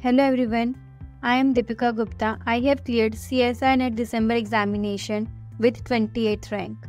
Hello everyone, I am Deepika Gupta. I have cleared CSIR NET December examination with 28th rank.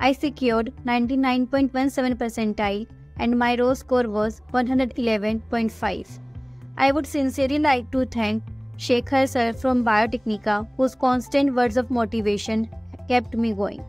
I secured 99.17 percentile and my row score was 111.5. I would sincerely like to thank Shekhar sir from Biotecnika whose constant words of motivation kept me going.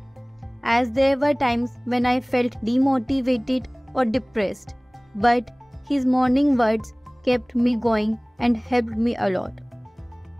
As there were times when I felt demotivated or depressed, but his morning words kept me going and helped me a lot.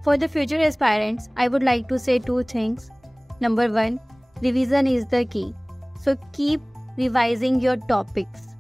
For the future aspirants, I would like to say two things. Number one, revision is the key. So keep revising your topics.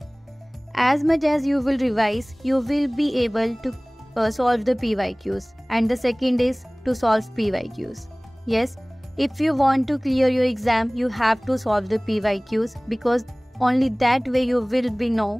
As much as you will revise, you will be able to uh, solve the PYQs. And the second is to solve PYQs. Yes, if you want to clear your exam, you have to solve the PYQs because only that way you will be know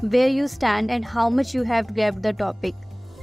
where you stand and how much you have grabbed the topic.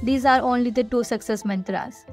These are only the two success mantras.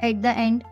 At the end,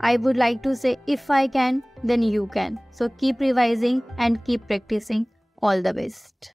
I would like to say if I can, then you can. So keep revising and keep practicing. All the best.